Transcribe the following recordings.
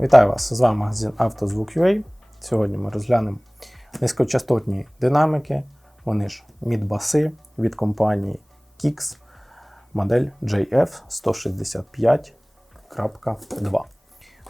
Вітаю вас! З вами магазин «Автозвук.UA». Сьогодні ми розглянемо низькочастотні динаміки, вони ж мідбаси від компанії Kix, модель JF165.2.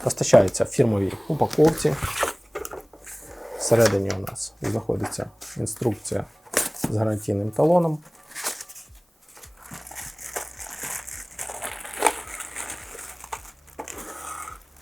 Постачається в фірмовій упаковці. Всередині у нас знаходиться інструкція з гарантійним талоном.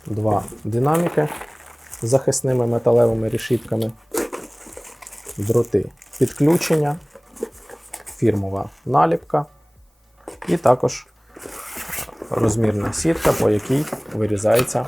Два динаміки з захисними металевими решітками, дроти підключення, фірмова наліпка і також розмірна сітка, по якій вирізається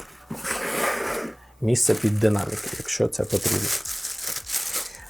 місце під динаміки, якщо це потрібно.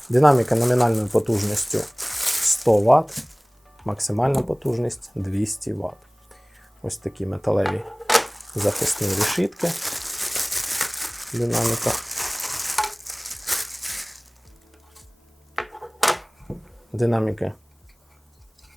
Динаміка номінальною потужністю 100 Вт, максимальна потужність 200 Вт. Ось такі металеві захисні решітки в динаміках. Динаміки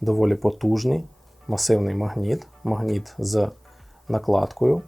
доволі потужний, масивний магніт, магніт з накладкою.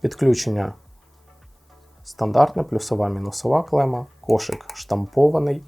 Підключення стандартне, плюсова мінусова клема, кошик штампований.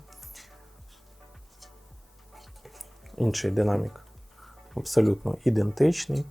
Інший динамік абсолютно ідентичний.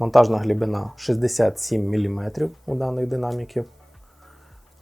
Монтажна глибина 67 мм у даних динаміків.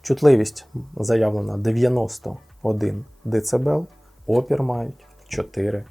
Чутливість заявлена 91 дБ, опір мають 4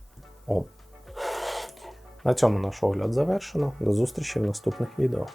Ом. На цьому наш огляд завершено. До зустрічі в наступних відео.